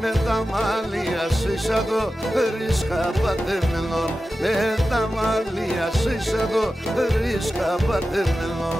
με τα μαλλιά σου είσαι το ρίσκα πατεμένο με τα μαλλιά σου είσαι το ρίσκα πατεμένο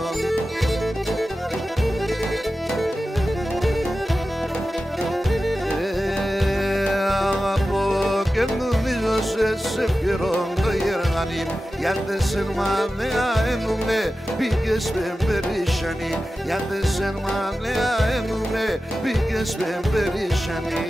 νομίζω σε σε πιερόν το γεργανί για τεσσερ μανέα ένουνε πήγες με περίσσανη για τεσσερ μανέα ένουνε πήγες με περίσσανη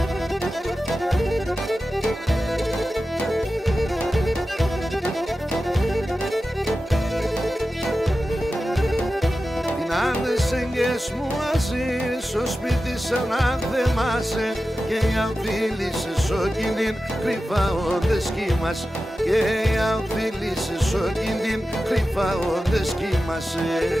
Άντες μου μαζί στο σπίτι σαν να θεμάσαι και οι αμφίλησες στο κινδύν κρυφά όντες κοίμας και οι αμφίλησες στο κινδύν κρυφά όντες κοίμασε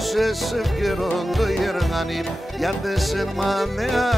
σε σε το γεργανί για τέσσερ μανέα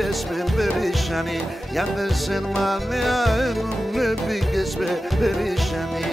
ένουνε πήγες με περίσσανη για τέσσερ μανέα ένουνε πήγες με περίσσανη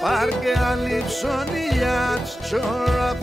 Πάρκε αλήψονιλιάτς τσόρα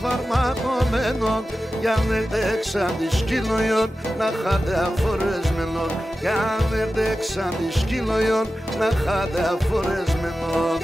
φαρμακομένων για δέξαν τη σκύλοιον να χάτε αφορεσμένων. Για δέξαν τη σκύλοιον να χάτε αφορεσμένων.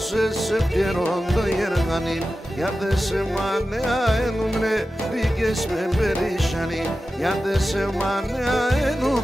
Σε σε πιερόντο γεργανή για δε σε μανέα ένουνε πήγες με περίσσανη για δε σε μανέα ένουνε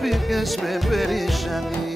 πήγες με περίσσανη